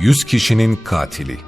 Yüz kişinin katili.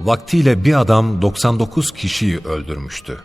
Vaktiyle bir adam 99 kişiyi öldürmüştü.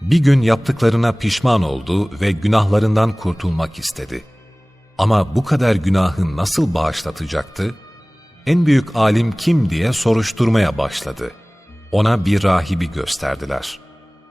Bir gün yaptıklarına pişman oldu ve günahlarından kurtulmak istedi. Ama bu kadar günahı nasıl bağışlatacaktı? En büyük alim kim diye soruşturmaya başladı. Ona bir rahibi gösterdiler.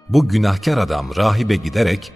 Bu günahkar adam rahibe giderek,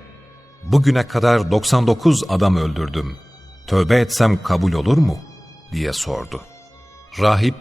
''Bugüne kadar 99 adam öldürdüm. Tövbe etsem kabul olur mu?'' diye sordu. Rahip,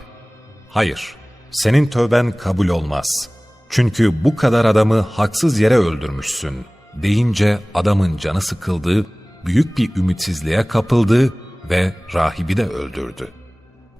''Hayır, senin tövben kabul olmaz. Çünkü bu kadar adamı haksız yere öldürmüşsün.'' deyince adamın canı sıkıldı, büyük bir ümitsizliğe kapıldı ve rahibi de öldürdü.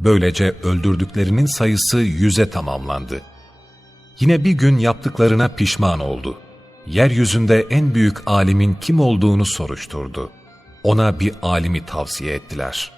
Böylece öldürdüklerinin sayısı yüze tamamlandı. Yine bir gün yaptıklarına pişman oldu. Yeryüzünde en büyük alimin kim olduğunu soruşturdu. Ona bir alimi tavsiye ettiler.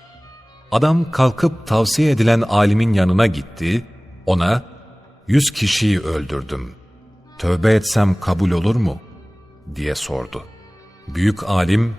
Adam kalkıp tavsiye edilen alimin yanına gitti, ona yüz kişiyi öldürdüm. Tövbe etsem kabul olur mu? diye sordu. Büyük alim,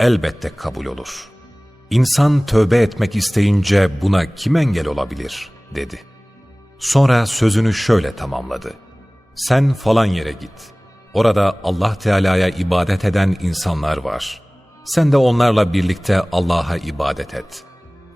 elbette kabul olur. İnsan tövbe etmek isteyince buna kim engel olabilir? dedi. Sonra sözünü şöyle tamamladı. Sen falan yere git. Orada Allah Teala'ya ibadet eden insanlar var. Sen de onlarla birlikte Allah'a ibadet et.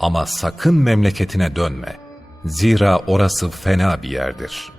Ama sakın memleketine dönme. Zira orası fena bir yerdir.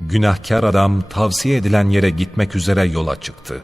Günahkar adam tavsiye edilen yere gitmek üzere yola çıktı.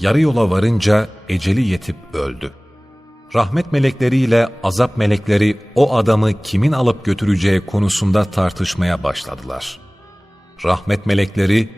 Yarı yola varınca eceli yetip öldü. Rahmet melekleriyle azap melekleri o adamı kimin alıp götüreceği konusunda tartışmaya başladılar. Rahmet melekleri,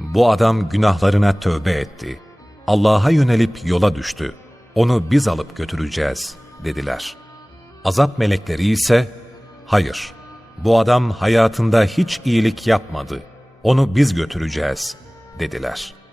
bu adam günahlarına tövbe etti. Allah'a yönelip yola düştü. Onu biz alıp götüreceğiz dediler. Azap melekleri ise, hayır, bu adam hayatında hiç iyilik yapmadı. Onu biz götüreceğiz dediler.''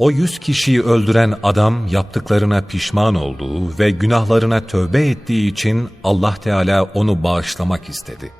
O yüz kişiyi öldüren adam yaptıklarına pişman olduğu ve günahlarına tövbe ettiği için Allah Teala onu bağışlamak istedi.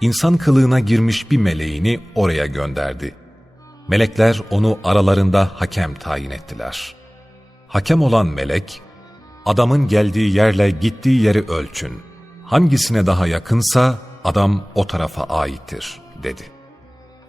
İnsan kılığına girmiş bir meleğini oraya gönderdi. Melekler onu aralarında hakem tayin ettiler. Hakem olan melek, adamın geldiği yerle gittiği yeri ölçün. Hangisine daha yakınsa adam o tarafa aittir, dedi.''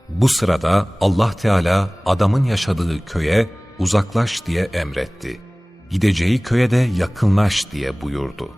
Bu sırada Allah Teala adamın yaşadığı köye uzaklaş diye emretti. Gideceği köye de yakınlaş diye buyurdu.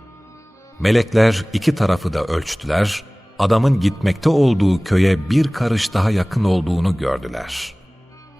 Melekler iki tarafı da ölçtüler, adamın gitmekte olduğu köye bir karış daha yakın olduğunu gördüler.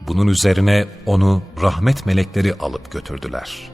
Bunun üzerine onu rahmet melekleri alıp götürdüler.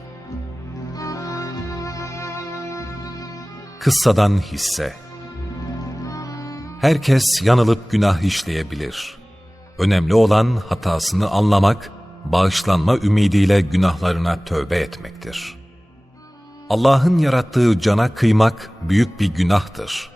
Kıssadan hisse Herkes yanılıp günah işleyebilir. Önemli olan hatasını anlamak, bağışlanma ümidiyle günahlarına tövbe etmektir. Allah'ın yarattığı cana kıymak büyük bir günahtır.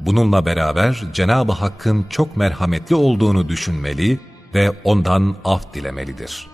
Bununla beraber Cenab-ı Hakk'ın çok merhametli olduğunu düşünmeli ve ondan af dilemelidir.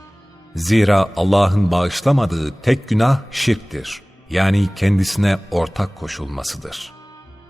Zira Allah'ın bağışlamadığı tek günah şirktir. Yani kendisine ortak koşulmasıdır.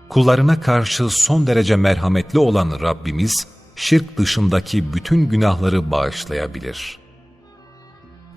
Kullarına karşı son derece merhametli olan Rabbimiz, şirk dışındaki bütün günahları bağışlayabilir.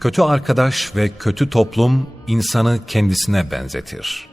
Kötü arkadaş ve kötü toplum insanı kendisine benzetir.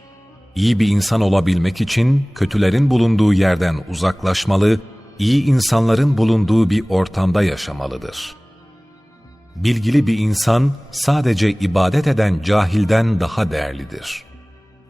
İyi bir insan olabilmek için kötülerin bulunduğu yerden uzaklaşmalı, iyi insanların bulunduğu bir ortamda yaşamalıdır. Bilgili bir insan sadece ibadet eden cahilden daha değerlidir.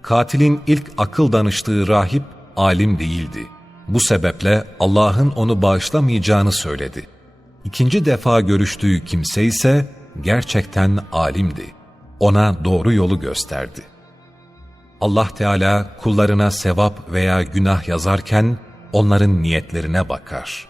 Katilin ilk akıl danıştığı rahip alim değildi. Bu sebeple Allah'ın onu bağışlamayacağını söyledi. İkinci defa görüştüğü kimse ise gerçekten alimdi. Ona doğru yolu gösterdi. Allah Teala kullarına sevap veya günah yazarken onların niyetlerine bakar.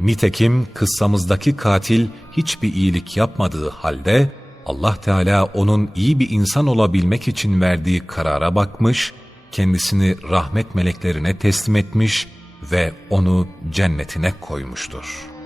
Nitekim kıssamızdaki katil hiçbir iyilik yapmadığı halde Allah Teala onun iyi bir insan olabilmek için verdiği karara bakmış, kendisini rahmet meleklerine teslim etmiş ve onu cennetine koymuştur.''